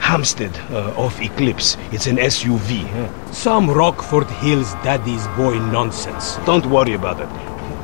Hampstead uh, off Eclipse. It's an SUV. Huh? Some Rockford Hills daddy's boy nonsense. Don't worry about it.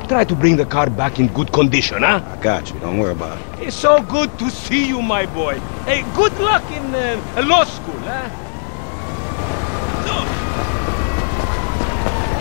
Try to bring the car back in good condition, huh? I got you. Don't worry about it. It's so good to see you, my boy. Hey, good luck in uh, law school, huh?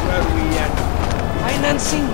Where are we at? Financing?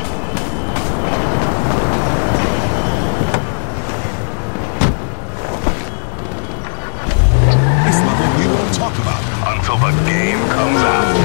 This level we won't talk about Until the game comes out.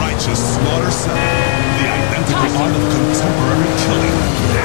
Righteous Slaughter 7. The identical art of contemporary killing.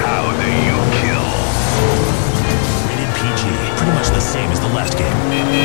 How do you kill? Rated PG. Pretty much the same as the last game.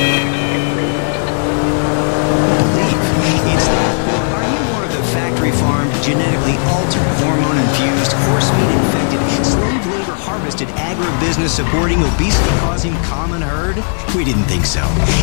Supporting, obesity causing common herd? We didn't think so.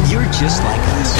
You're just like us.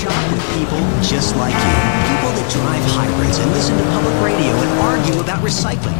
Shop with people just like you. People that drive hybrids and listen to public radio and argue about recycling.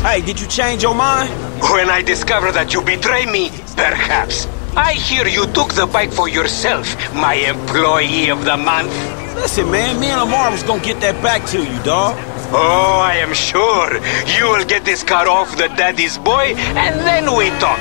Hey, did you change your mind? When I discover that you betray me, perhaps. I hear you took the bike for yourself, my employee of the month. Listen, man, me and Lamar was gonna get that back to you, dawg. Oh, I am sure. You will get this car off the daddy's boy, and then we talk.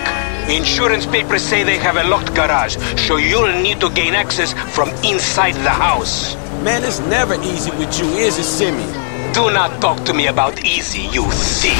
Insurance papers say they have a locked garage, so you'll need to gain access from inside the house. Man, it's never easy with you, is it, Simeon? Do not talk to me about easy, you thief.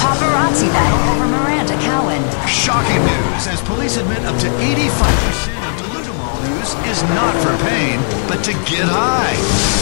Paparazzi battle over Miranda Cowan. Shocking news as police admit up to 85% of Delutamol use is not for pain, but to get high.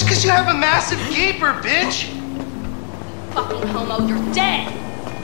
Just because you have a massive gaper, bitch. Fucking homo, you're dead.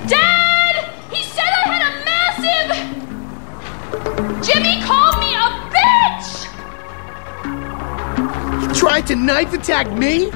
Dad! He said I had a massive. Jimmy called me a bitch. You tried to knife attack me?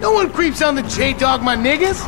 No one creeps on the J Dog, my niggas.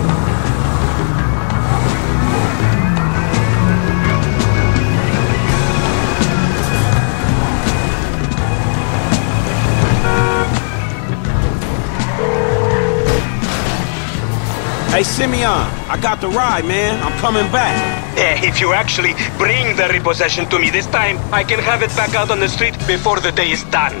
Hey, Simeon, I got the ride, man. I'm coming back. Eh, if you actually bring the repossession to me this time, I can have it back out on the street before the day is done.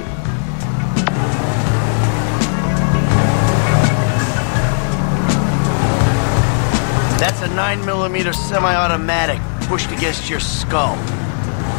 That's a 9mm semi-automatic pushed against your skull.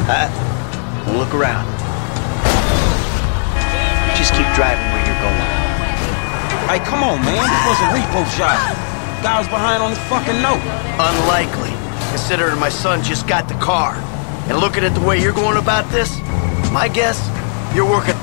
Huh? Look around. Just keep driving where you're going. Hey, come on, man. This was a repo shot. Guy was behind on his fucking note. Unlikely. Considering my son just got the car. And looking at the way you're going about this, my guess, you're working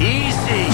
easy.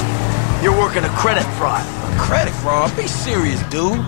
You're working a credit fraud. A Credit fraud? Be serious, dude.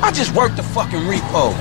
I just worked the fucking repo.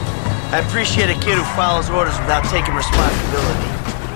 I appreciate a kid who follows orders without taking responsibility.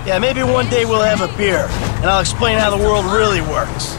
Yeah, maybe one day we'll have a beer, and I'll explain how the world really works.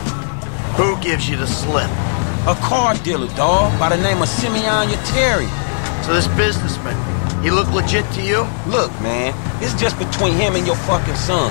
Who gives you the slip? A car dealer, dawg, by the name of Simeon Yetarian. So this businessman, he look legit to you? Look, man, it's just between him and your fucking son.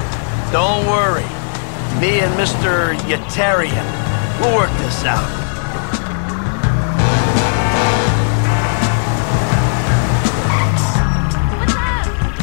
Don't worry. Me and Mr. Yetarian, we'll work this out.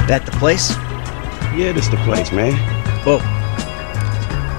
That the place? Yeah, this the place, man. Whoa.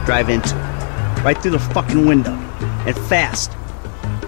Drive into it. Right through the fucking window. And fast.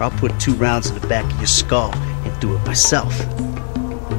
Or I'll put two rounds in the back of your skull and do it myself.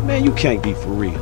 Man, you can't be for real.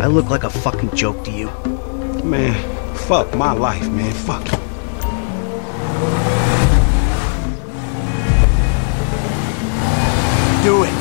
I look like a fucking joke to you. Man, fuck my life, man. Fuck it. Do it.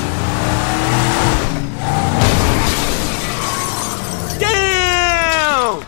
Damn!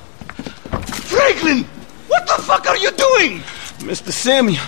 Franklin! What the fuck are you doing? Mr. Samuel,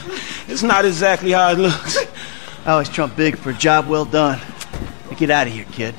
it's not exactly how it looks. I always trump big for a job well done. Now get out of here, kid.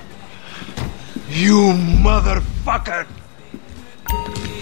You motherfucker!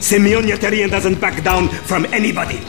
Simeon Yetarian doesn't back down from anybody.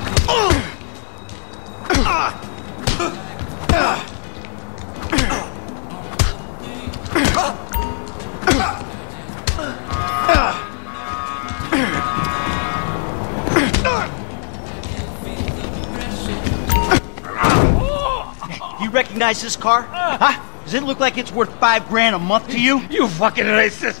Recognize this car? Ah. Huh? Does it look like it's worth five grand a month to you? You fucking racist!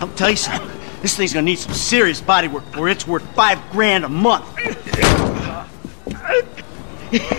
I'll tell you something. This thing's gonna need some serious body work for it's worth five grand a month.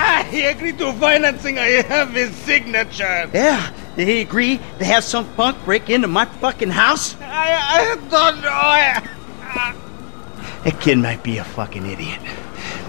Ah, I agreed to financing. I have his signature. Yeah, did he agree to have some punk break into my fucking house? I, I don't know. I... That kid might be a fucking idiot.